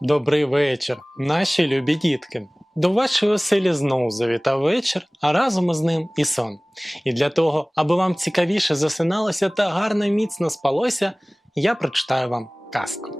Добрий вечір, наші любі дітки. До вашої оселі знову завітав вечір, а разом із ним і сон. І для того, аби вам цікавіше засиналося та гарно і міцно спалося, я прочитаю вам казку.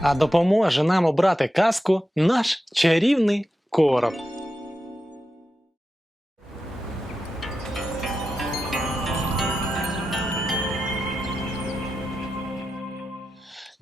А допоможе нам обрати казку наш чарівний короб.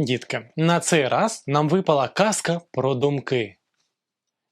Дітки, на цей раз нам випала казка про думки.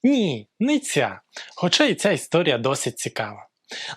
Ні, не ця. Хоча і ця історія досить цікава.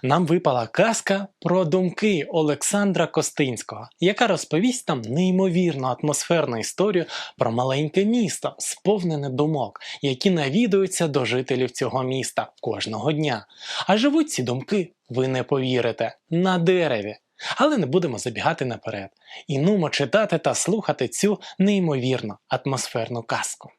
Нам випала казка про думки Олександра Костинського, яка розповість нам неймовірну атмосферну історію про маленьке місто, сповнене думок, які навідуються до жителів цього міста кожного дня. А живуть ці думки, ви не повірите, на дереві. Але не будемо забігати наперед. І нумо читати та слухати цю неймовірну атмосферну казку.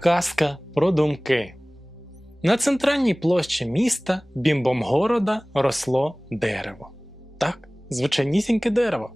Казка про думки. На центральній площі міста Бімбомгорода росло дерево. Так, звичайнісіньке дерево.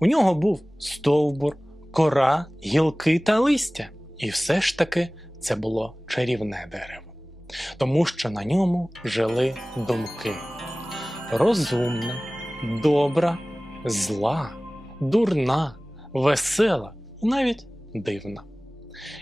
У нього був стовбур, кора, гілки та листя. І все ж таки це було чарівне дерево. Тому що на ньому жили думки. Розумна, добра, зла, дурна, весела і навіть дивна.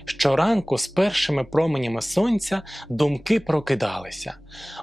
Щоранку з першими променями сонця думки прокидалися,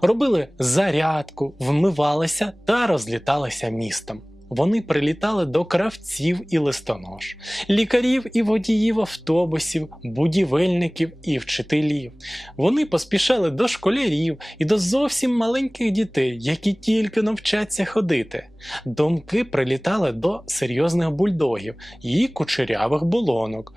робили зарядку, вмивалися та розліталися містом. Вони прилітали до кравців і листонож, лікарів і водіїв автобусів, будівельників і вчителів. Вони поспішали до школярів і до зовсім маленьких дітей, які тільки навчаться ходити. Думки прилітали до серйозних бульдогів і кучерявих болонок,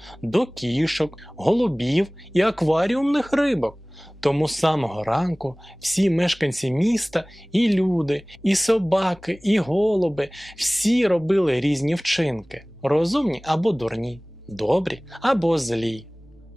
до кішок, голубів і акваріумних рибок. Тому самого ранку всі мешканці міста, і люди, і собаки, і голуби, всі робили різні вчинки, розумні або дурні, добрі або злі.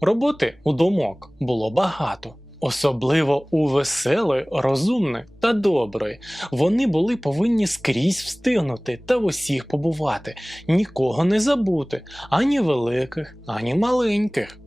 Роботи у думок було багато, особливо у веселої, розумної та доброї. Вони були повинні скрізь встигнути та в усіх побувати, нікого не забути, ані великих, ані маленьких.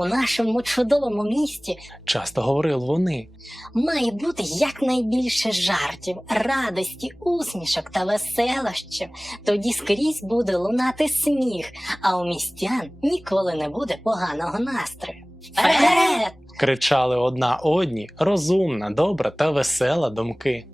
У нашому чудовому місті Часто говорили вони. має бути якнайбільше жартів, радості, усмішок та веселощів. Тоді скрізь буде лунати сміх, а у містян ніколи не буде поганого настрою. Вперед! кричали одна одні розумна, добра та весела думки.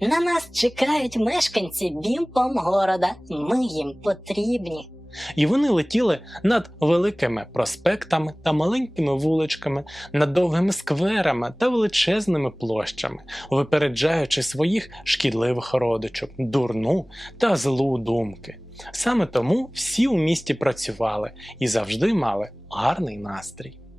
На нас чекають мешканці Бімпомгорода. Ми їм потрібні. І вони летіли над великими проспектами та маленькими вуличками, над довгими скверами та величезними площами, випереджаючи своїх шкідливих родичок, дурну та злу думки. Саме тому всі у місті працювали і завжди мали гарний настрій.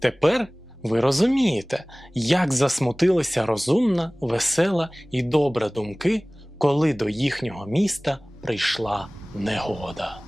Тепер ви розумієте, як засмутилися розумна, весела і добра думки, коли до їхнього міста прийшла негода.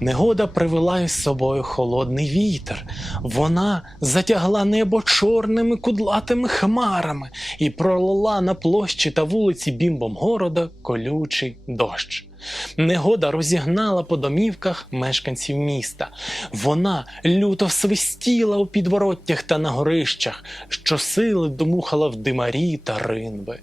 Негода привела із собою холодний вітер. Вона затягла небо чорними кудлатими хмарами і пролила на площі та вулиці Бімбомгорода колючий дощ. Негода розігнала по домівках мешканців міста. Вона люто свистіла у підвороттях та на горищах, щосили домухала в димарі та ринви.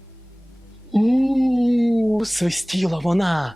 Свистіла вона.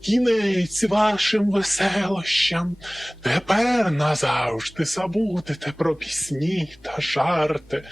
Кінець вашим веселощам. Тепер назавжди забудете про пісні та жарти.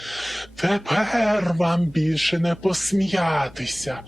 Тепер вам більше не посміятися.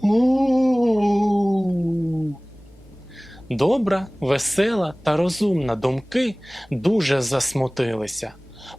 У-у-у. Добра, весела та розумна думки дуже засмутилися.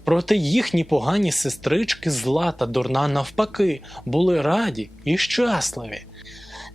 Проте їхні погані сестрички зла та дурна навпаки були раді і щасливі.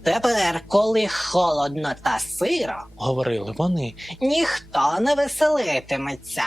Тепер, коли холодно та сиро, говорили вони. ніхто не веселитиметься.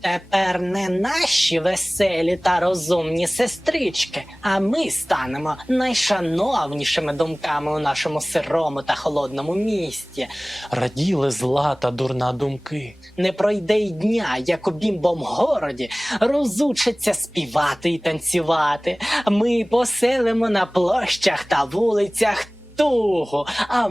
Тепер не наші веселі та розумні сестрички, а ми станемо найшановнішими думками у нашому сирому та холодному місті. Раділи зла та дурна думки. Не пройде й дня, як у бімбом городі розучаться співати і танцювати. Ми поселимо на площах та вулицях. Тугу, а в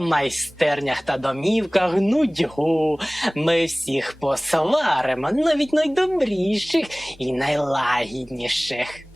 майстернях та домівках нудьгу. Ми всіх посваримо, навіть найдобріших і найлагідніших.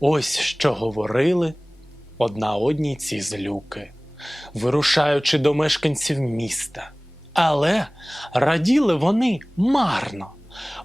Ось що говорили одна одній ці злюки, вирушаючи до мешканців міста. Але раділи вони марно.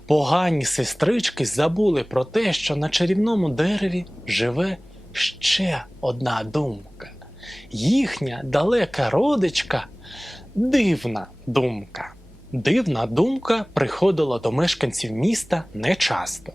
Погані сестрички забули про те, що на чарівному дереві живе ще одна думка. Їхня далека родичка дивна думка. Дивна думка приходила до мешканців міста нечасто.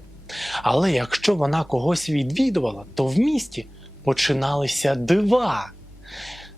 Але якщо вона когось відвідувала, то в місті починалися дива.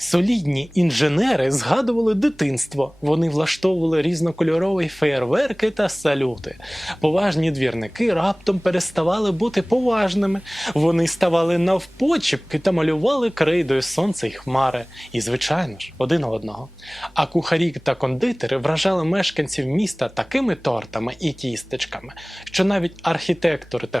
Солідні інженери згадували дитинство. Вони влаштовували різнокольорові феєрверки та салюти. Поважні двірники раптом переставали бути поважними. Вони ставали навпочіпки та малювали крейдою сонце й хмари. І, звичайно ж, один одного. А кухарі та кондитери вражали мешканців міста такими тортами і тістечками, що навіть архітектори та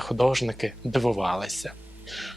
художники дивувалися.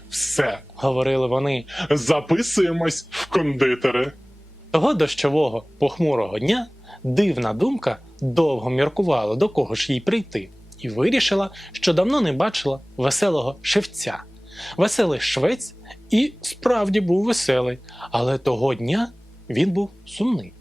Все, Говорили вони, записуємось в кондитери. Того дощового похмурого дня дивна думка довго міркувала, до кого ж їй прийти, і вирішила, що давно не бачила веселого шевця. Веселий швець і справді був веселий, але того дня він був сумний.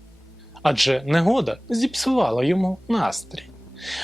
Адже негода зіпсувала йому настрій.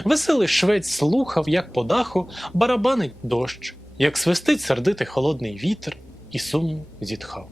Веселий швець слухав, як по даху барабанить дощ, як свистить сердитий холодний вітер, і сумно зітхав.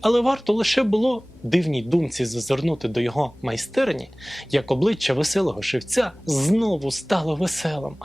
Але варто лише було дивній думці зазирнути до його майстерні, як обличчя веселого шевця знову стало веселим,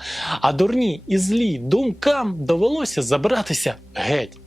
а дурні і злі думкам довелося забратися геть.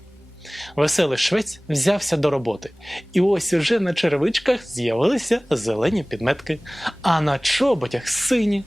Веселий швець взявся до роботи, і ось уже на черевичках з'явилися зелені підметки, а на чоботях сині.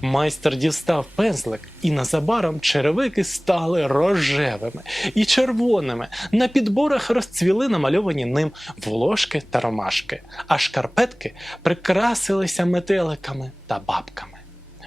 Майстер дістав пензлик, і незабаром черевики стали рожевими і червоними. На підборах розцвіли намальовані ним волошки та ромашки, а шкарпетки прикрасилися метеликами та бабками.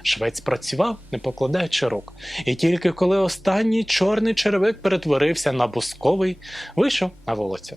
Швець працював, не покладаючи рук, і тільки коли останній чорний черевик перетворився на бусковий, вийшов на вулицю.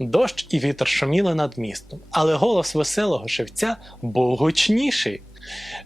Дощ і вітер шуміли над містом, але голос веселого шевця був гучніший.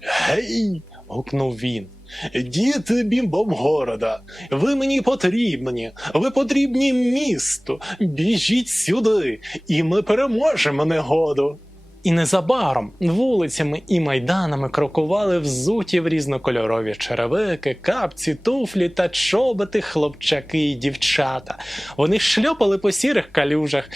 Гей. гукнув він. Діти бімбом города, ви мені потрібні, ви потрібні місту. Біжіть сюди, і ми переможемо негоду. І незабаром вулицями і майданами крокували взуті в різнокольорові черевики, капці, туфлі та чоботи, хлопчаки і дівчата. Вони шльопали по сірих калюжах,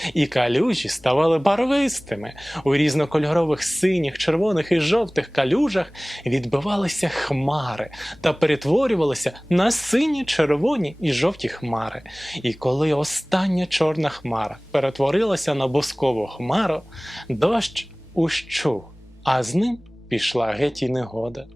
і калюжі ставали барвистими. У різнокольорових синіх, червоних і жовтих калюжах відбивалися хмари та перетворювалися на сині, червоні і жовті хмари. І коли остання чорна хмара перетворилася на бускову хмару, дощ ущух, а з ним пішла геть і негода.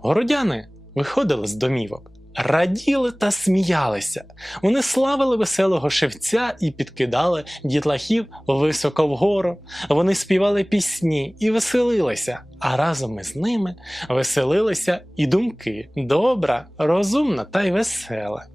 Городяни виходили з домівок, раділи та сміялися. Вони славили веселого шевця і підкидали дітлахів високо вгору. Вони співали пісні і веселилися, а разом із ними веселилися і думки добра, розумна та й весела.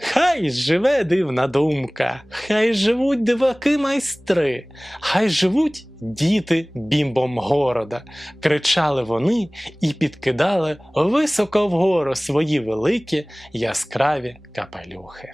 Хай живе дивна думка, хай живуть диваки майстри, хай живуть діти бімбом города. Кричали вони і підкидали високо вгору свої великі яскраві капелюхи.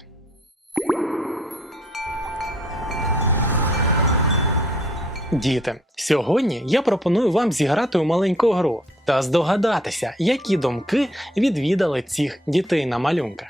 Діти, сьогодні я пропоную вам зіграти у маленьку гру та здогадатися, які думки відвідали цих дітей на малюнках.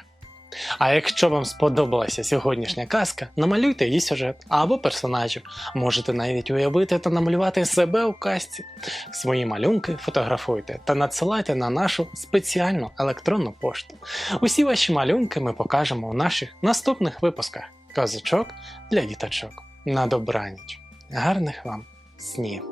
А якщо вам сподобалася сьогоднішня казка, намалюйте її сюжет або персонажів. Можете навіть уявити та намалювати себе у казці. Свої малюнки фотографуйте та надсилайте на нашу спеціальну електронну пошту. Усі ваші малюнки ми покажемо у наших наступних випусках. казочок для діточок. На добраніч. Гарних вам снів!